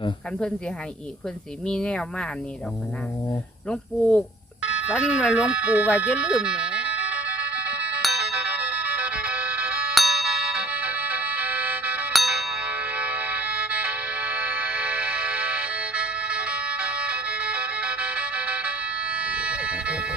เออ คันเพิ่นสิให้อีกเพิ่นสิมีแนวมานี่ดอกนะโอ้หลวงปู่ฝันว่าหลวงปู่ว่าจะลืมแหน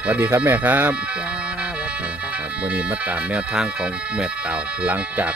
สวัสดีครับแม่ครับ จ้าวัดอ่าจ้าครับวันนี้มาตามแนวทางของแม่เต่าหลังจาก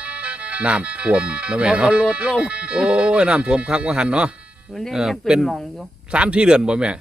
น้ำท่วมนะแม่บ่เนาะลดลงโอ้ยน้ำท่วมคักว่าหันเนาะมันได้เออยังเป็เป็นนหมองอยู่สามสี่เดือนบ่แม่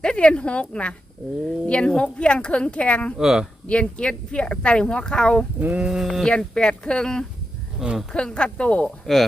แต่เรียนหกนะโอ้เรียนหกเพียงครึ่งแข็งเออเรียนเจ็ดเพียงไต่หัวเข่าอืมเรียนแปดครึ่งเออครึ่งคาโตเออ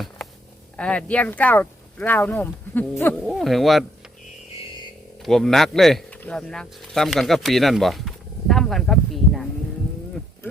เอ่อเรียนเก้าลาวนมโอ้เห็นว่าท่วมหนักเลยรวมนักซ้ำกันก็ปีนั่นบ่ซ้ำกันกับปีนั้น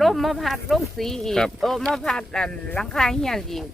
ลมมาพัดลงสีอีกครับโอ้มาพัดอันหลังคาเฮียนอีก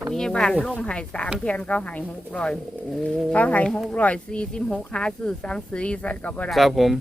ผู้ใหญ่บ้านลงใหายสามเพียนเขาใหายหกร้อยโอ้เขาใหายหกร้อยสี่สิบหกหาซื้อสังสีใส่กับบ่ได้ครับผม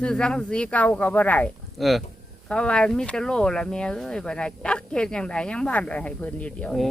ซื้อสังสีเก่ากับบ่ได้เออเขาว่ามีแต่โลละแม่เอ้ยบ่ได้จักเฮ็ดจังไดยังบ้านได้ให้เพิ่นอยู่เดียวโอ้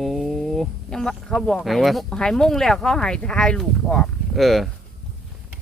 ยังว่าเขาบอกให้แปลว่า มุให้มุ่งแล้วเขาให้ทายลูกออกเออ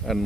อัน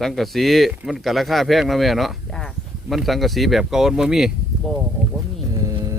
สังกะสีมันก็ราคาแพงนะแม่เนาะจ้ามันสังกะสีแบบเก่ามันบ่มี บ่บ่มีเอ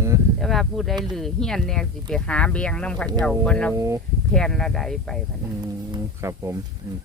อแต่ว่าผู้ใดลือเฮียนแน่สิไปหาเบียงนำเขาเจ้าเพิ่นเอาโอ้แทนละใดไปพันอืน่ะมครับผมอืม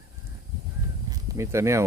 มีแต่แนว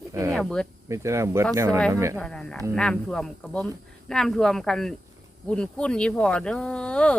นี่เป็นแนวเบิด มีแต่แนวเบิดเขาแนวซอนั้นยนะเขาแม่เท่านั้นล่ะอืม น้ำท่วมก็บ่น้ำท่วมกันบุญคุณอีพ่อเด้อ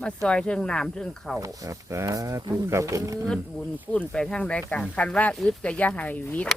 มาซอยเทิงน้ำเทิงเขาครับสาธุครับผมอือึม ดบุญคุณไปทางใดกะอืม คันว่าอึดก็อย่าให้วิทย์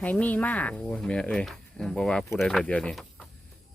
ให้มีมากโอ้ยแม่เอ้ย ยังบอกว่าผู้ใดแต่เดียวนี่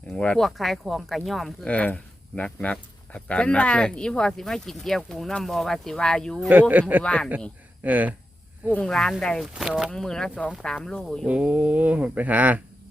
ยังว่าพวกขายของก็ย่อมคือเอกัอนหนักหนักอาการเป็นหนักว่าเลยอีพ่อสิมากินเจียวกุ้งน้ำบ่ว่าสิว่าอยู่ หมู่บ้านนี่เออกุ้งร้านใดสองมือละสองสามโลอยู่ โอ้ไปหา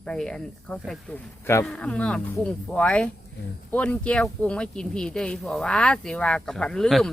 ไปอันเขาใส่ตุ่มครับน้ำงอดกุ้งฝอยอืม ปนเจียวกุ้งไม่กินผีได้เพราะว่าสิว่ากับพันลืม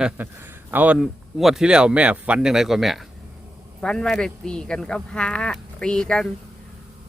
เอาอันงวดที่แล้วแม่ฝันยังไงก่อนแม่ ฟันว่าได้ตีกันก็พระตีกัน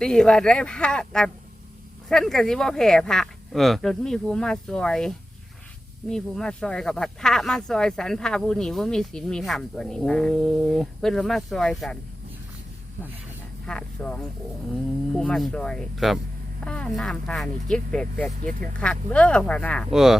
ตีว่าได้พระกับฉันกับสิว่าแผ่พระเออ รถมีผู้มาซอย มีผู้มาซอยกับพระมาซอยสันพระผู้นี้ว่ามีศีลมีธรรมตัวนี้โอ้ค่ะเพิ่นเลยมาซอยสันมันขนาดพระสององค์ผู้มาซอยครับป้าน้ำพานี่เจ็ดแปดแปดเจ็ดคักเด้อพะน่ะเออ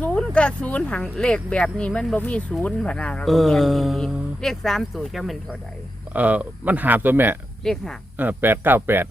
ศูนย์กับศูนย์หังเลขแบบนี้มันบ่มีศูนย์พะน่ะเราเอก็อ เรียนดีๆเลขสามตัวจะเป็นเท่าใดเออมันหาบตัวแม่ เลขห้าเออแปดเก้าแปด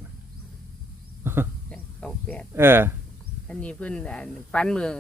แปดเก้าแปดเอออันนี้เพิ่นอันฟันมือ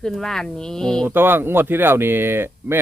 ขึ้นว่านนี้โอ้แต่ว่างวดที่แล้วนี่ แม่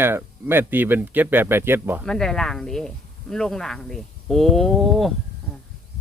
แม่ตีเป็นเจ็ดแปดแปดเจ็ดบ่มันได้ล่างดิมันลงล่างดิโอ้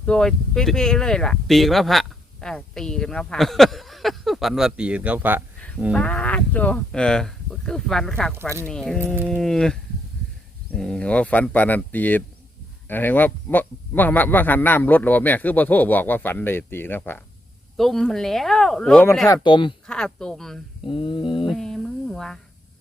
โดยเป๊ะๆเลยล่ะ ตีกันนะพระเออตีกันก็พักฝันว่าตีกันครับพระอืมป้าดโจเออคือฟันคักฟันเนี่ยอืมอืมว่าฝันปานนันตี เห็นว่าว่าว่าว่าว่าหันน้ำลดหรือว่าแม่คือบ่โทรบอกว่าฝันได้ตีนะพระตุ่มมันแล้วโอ้มันลบแล้วค่าตมค่าตุ่มอืมแม่มึงวะ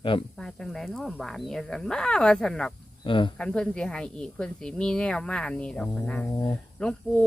ครับว่าจังไดเนาะบานเนี่ยสันมาว่าสนักเออคันเพิ่นสิให้อีกเพิ่นสิมีแนวมานี่ดอกนะโอ้หลวงปู่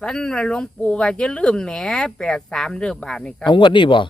ฝันว่าหลวงปู่ว่าจะลืมแหมแปดสามเด้อบาทนี่ครัเอางวดนี้บ่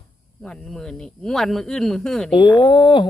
งวดมือนี่งวดมืออื่นมือหื้อนี่โอ้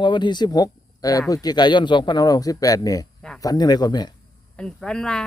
ล่ะวันที่สิบหกเออจ้ะพฤศจิกายนสองพันห้าร้อยหกสิบแปดนี่จ้ะฝันยังไงก่อนแม่ อันฝันว่า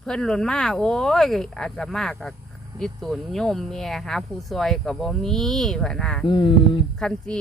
เพิ่นหล่นมาโอ้ยอาจจะมากับดิตุนโยมแม่หาผู้ซอยก็บ่มีว่าน่ะอืมคันสิ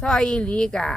ซอยอีหลีกะ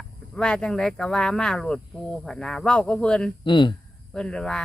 ว่าจังไดก็ว่ามาโหลดปูพะนะเว้าก็เพิ่นอืมเพิ่นเลยว่า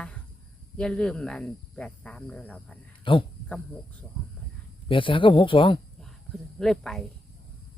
อย่าลืมอันแปดสามเด้อเราพะนะเอ้ากับหกสองพะนะแปดสามกับหกสองจ้ะเพิ่นเลยไป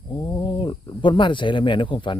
โอ้บนมาได้ใส่ละแม่ในความฝัน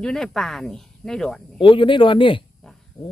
อยู่ในป่านี่ ในดอนนี่โอ้อยู่ในดอนนี่ จ้ะ โอ้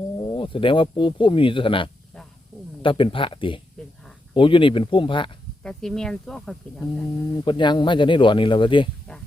แสดงว่าปูผู้มีศาสนาจ้ะผู้มีถ้าเป็นพระติเป็นพระโอ้อยู่นี่เป็นพุ่มพระแต่ซีเมนตัวเขาเป็นอย่าอืงนั้นมเพิ่นยังมาจากในดอนนี่แล้วว่าติจ้ะ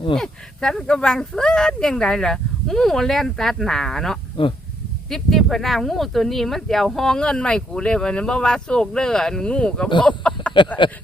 เออ ฉันก็บางเสื้อยังไงล่ะงูแล่นตัดหนาเนาะเออ ติบติบพะนางูตัวนี้มันจะเอาห่อเงินไม่กูเลยมันบ่ว่าโศกเด้ออันงูกับบ่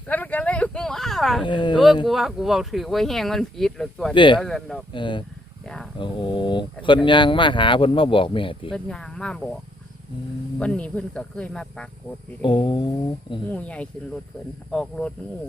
ฉันก็เลยหัวว่าเออ ตัวกูว่ากูเว้าถือไว้แห้งมันผิดแล้วตัวเด้เดียวนั่นดอก เออ จ้าโอ้เพิ่นยังมาหาเพิ่นมาบอกแม่ติเพิ่นย่างมาบอกอืมวันนี้เพิ่นก็เคยมาปรากฏอยู่เด้โอ้อืมงูใหญ่ขึ้นรถเพิ่นออกรถงู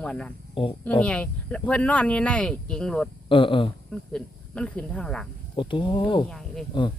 ม่วนนั้นโอ้งูใหญ่แล้วเพิ่นนอนอยู่ในเก๋งรถเออเออมันขึ้น มันขึ้นทางหลังโโอ้โตใหญ่เลยเออ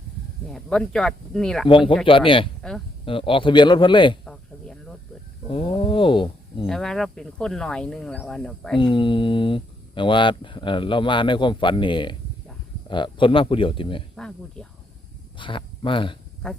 เนี่ยบนจอดนี่ล่ะมองผมจอดเนี่ยเออเออออกทะเบียนรถเพิ่นเลย ออกทะเบียนรถเปิดโอ้อืมแต่ว่าเราเป็นคนหน่อยหนึงแล้ววันเดียวไปอืมแต่ว่าเอ่อเรามาในความฝันนี่จ้ะ เอ่อเพิ่นมาผู้เดียวติแม่ว่าผู้เดียวพระมาก็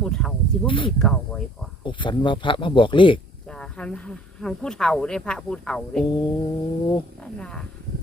ผู้เฒ่าสิว่ามีเก่าไว้ก่อนโอ้ฝันว่าพระมาบอกเลขจ้ะหันหันผู้เฒ่าได้พระผู้เฒ่าได้โอ้นั่นน่ะ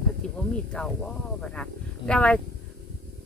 ถ้าสิว่ามีเก่าว่าปะนะแต่ว่า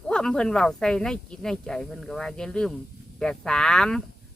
ความเพิ่นเว้าใส่ในจิตในใจเพิ่นก็ว่าอย่าลืมแปดสาม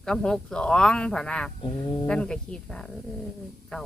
กับหกสองพะนะโอ้ฉันก็คิดว่าเออเก่า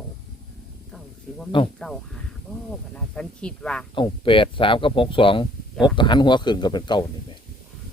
เก่าสิว่ามีเอ้า เก่าหาโอ้พะนะฉันคิดว่า เอ้าแปดสามกับหกสอง หกก็หันหัวขึ้นก็เป็นเก้านี่แม่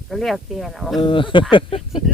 ก็เรียกเตี้ยแล้วเออ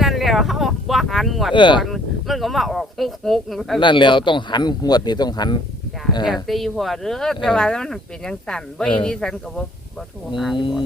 นั่นแล้วเฮาว่าหันงวดเออ ก่อนมันก็มาออกหกหกนั่นแล้วต้องหันงวดนี้ต้องหัน จ้ะเออแล้วแต่อยู่พอเด้อแต่ว่ามันเป็นจังสั่นบ่เอออ ย่างนี้ฉันก็บ่บ่โทรอืหาเลยบ่ม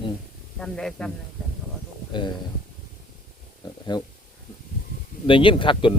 อืมจำได้จำได้ฉันก็บ่โทรเออเฮาได้ยินคักจน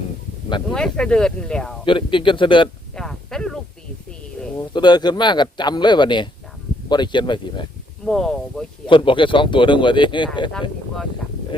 นั่นไว้เสด็จแล้วจนจนจนเสด็จจ้ะฉันลูกตีสี่เลยโอ้เสด็จขึ้นมาก็จำเลยว่านี่จบ่ได้เขียนไว้สิแม่ำ บ่บ่เขียนคนบอกแค่สองตัวหนึงว่าติจ้ะจำนี่บ่จำเอ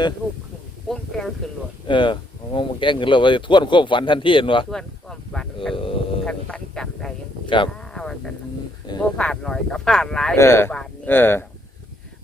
อลูกขึ้นปุ้งแกงขึ้นรถเออมองมาแกล้งกันเลยว่าจะทวนความฝันทันทีเห็นวะส่วนความฝันเอคันอคันฝันจำได้ยังสิครับว่าซั่นน่ะเออ บ่ผ่านหน่อยก็ผ่านหลายเออเดือนบานนี้เออ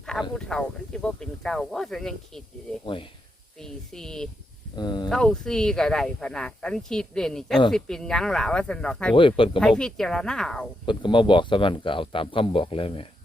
พระผู้เฒ่ามันสิบ่เป็นเก่าเพราะฉันยังคิดอยู่เด้โอ้ยตีสี่ เออ เก้าสี่ก็ได้พะนะฉันคิดเด้นี่จักเออ สิเป็นหยังล่ะว่าฉันดอกให้โอ้ยเพิ่นก็ให้มาพิจารณาเอาเพิ่นก็มาบอกสมันก็เอาตามคำบอกแล้วแม่จ้ะ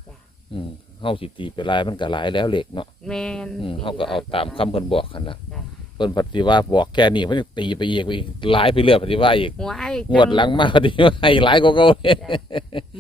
อืมเฮาสิตีไปหลายมันก็หลายแล้วเหล็กเนาะแม่นอืมเฮาก็เอาตามคำเพิ่นบอกคั่นน่ะจ้ะเพิ่นปฏิว่าบอกแค่นี้เพิ่นยังตีไปอีกไปอีกหลายไปเรื่อยปฏิว่าอีกหัวไอ้งวดหลังมาปฏิว่าให้หลายกว่าเก่าเนี่ยจ้ะ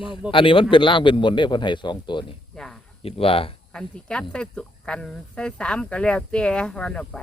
บ่บ่อันนี้มันเป็นร่างเป็นมนต์เด้เพิ่นให้สองตัวนี่จ้ะคิดว่าคันสิจัดใส่ตุกันใส่สามก็แล้วแต่วันเอาไป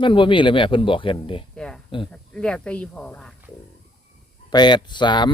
มันบ่มีเลยแม่เพิ่นบอกแค่นั้นเด้ จ้ะเออแล้วแต่อีพ่อว่าแปดสาม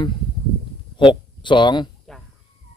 หกสองจ้ะ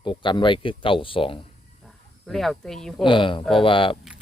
ตัวกันไว้คือเก้าสอง แล้วแต่อีพ่อเออ เพราะว่า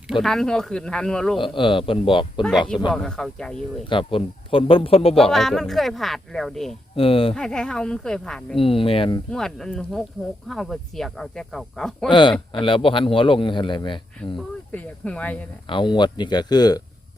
เพิ่นหันหัวขึ้นหันหัวลงเออเออเพิ่นบอกเพิ่นบอกอีสพ่มัอยก็เข้าใจอยู่เว้ยครับเพิ่นเพิ่นเพิ่นเพิ่นบ่เพบอกราะว่าให้ตัวมันเคยผ่านแล้วเด้เออ ให้ไทยเฮามันเคยผ่านเลยอืมแม่นงวดอันหกหกเฮาบ่เสียกเอาแต่เก่าๆเอออันแล้วบ่หันหัวลงหั่นแหละแม่อืมโอ้ยเสียกหัวอยู่นะเอางวดนี่ก็คือ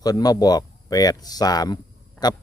เพิ่นมาบอกแปดสามกับ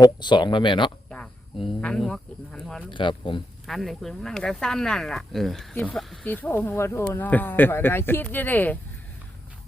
หกสองนะแม่เนาะจ้ะ อืมหันหัวขึ้นหันหัวลงครับผม หันในพื้นนั่งก็ซ้ำนั่นล่ะเออสิฟสิโทรหัวโทรเนาะว่าได้คิดอยู่เด้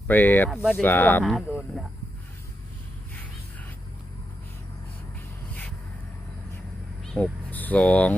แปดบ่ได้สาโทรมหาโดนแล้วหกสอง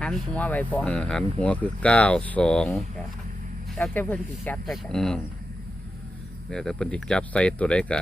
หันหัวไว้พร้อมเออหันหัวคือเก้าสองแล้วแต่เพิ่นสิจับใส่กันอืมเดี๋ยวแต่เพิ่นสิจับใส่ตัวใดก็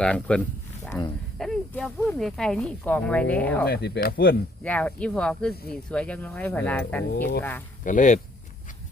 สร้างเพิ่น จ้ะ อืม ฉันเดี๋ยวพื้นใกล้ๆนี่กองไว้แล้วโอ้แม่สิไปเอาเพื่อนยาวอีพอคือสีสวยจังน้อยพะนาโอ้ฉันคิดว่าก็เลย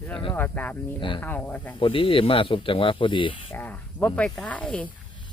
แล้วรอตามนี้ละอ่าเฮาว่าซั่นพอดีมาสุบจังหวะพอดี จ้ะบ่ไปไกล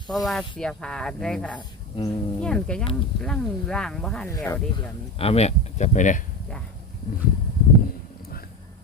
เพราะว่าเสียผ่านได้ค่ะอืมเฮียนก็ยังล่างล่างบ่ทันแล้วเดิเดี๋ยวนี้เอาแม่จับไปเนี่ย จ้ะ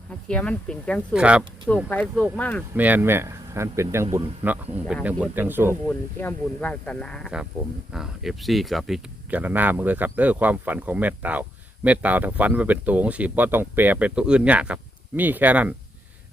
ถ้าเทียมันเป็นจังสุกครับสุกไปสุกมันแม่นแม่ นั่นเป็นจังบุญเนาะอืมเป็นจังบุญจังโชค บุญเที่ยบุญวาสนา ครับผมอ่าเอฟซีกับพิจารณามึงเลยครับเด้อความฝันของแม่เต่าแม่เต่าถ้าฝันว่าเป็นตัวของสีบ่ต้องแปลเป็นตัวอื่นยากครับ มีแค่นั้น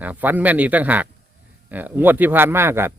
อ่าฝันแม่นอีกตั้งหากอ่างวดที่ผ่านมากัด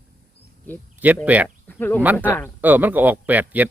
เจ็ดแปดลงมันก็ล่างเออ มันก็ออกแปดเจ็ด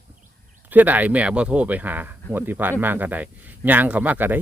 เสียดายแม่บ่โทรไปหางวดที่ผ่านมาก็ได้ยางเขามากก็ได้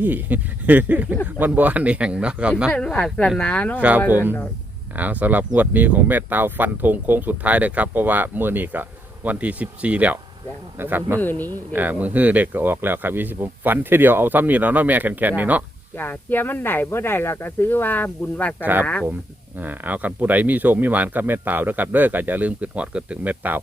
มันบ่อันเองเนาะครับเนาะ เป็นวาสนาเนาะครับผม ว่าซั่นดอก เอาสำหรับงวดนี้ของแม่เตาฟันธงโค้งสุดท้ายเลยครับเพราะว่ามือนี้ก็วันที่สิบสี่แล้วจ้ะนะครับเนาะมือนี้เดี๋ยวอ่ามือฮื้อเด็กก็ออกแล้วครับวิสิผมฝันทีเดียวเอาซ้ำนี่แล้วเนาะแม่แขนๆนี่เนาะจ้ะเทียมันได้บ่ได้เราก็ซื้อว่าบุญวาสครับ นาผมอ่าเอากันผู้ใดมีโชคมีหมานกับแม่เตาด้วยครับเด้อก็อย่าลืมขึ้นหอดกันถึงแม่เตา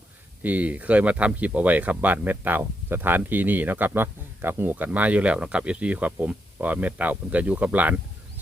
ที่เคยมาทำคลิปเอาไว้ครับบ้านแม่เตาสถานที่นี่เนาะครับเนาะกับหูกันมาอยู่แล้วนะครับเอซีครับผมเพราะว่าแม่เตาเพิ่นก็อยู่กับหลาน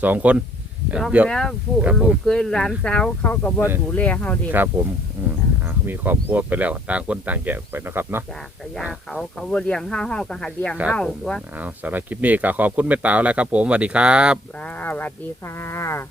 สองคนเอ่อ รอบเดี๋ยว แล้วผู้ครับผม ลูกเคยหลานสาวเขาก็บ่เออดูแลเฮาเดีครับผมอืมอ่ามีครอบครัวไปแล้วต่างคนต่างแยกไปเนาะครับเนาะ จ้ะก็ยาเขาเขาบ่เลี้ยงเฮาเฮาก็หาเลี้ยงครับเฮาผมตัวเอาสำหรับคลิปนี้ก็ขอบคุณแม่เต๋าแล้วครับผมสวัสดีครับ จ้าสวัสดีค่ะ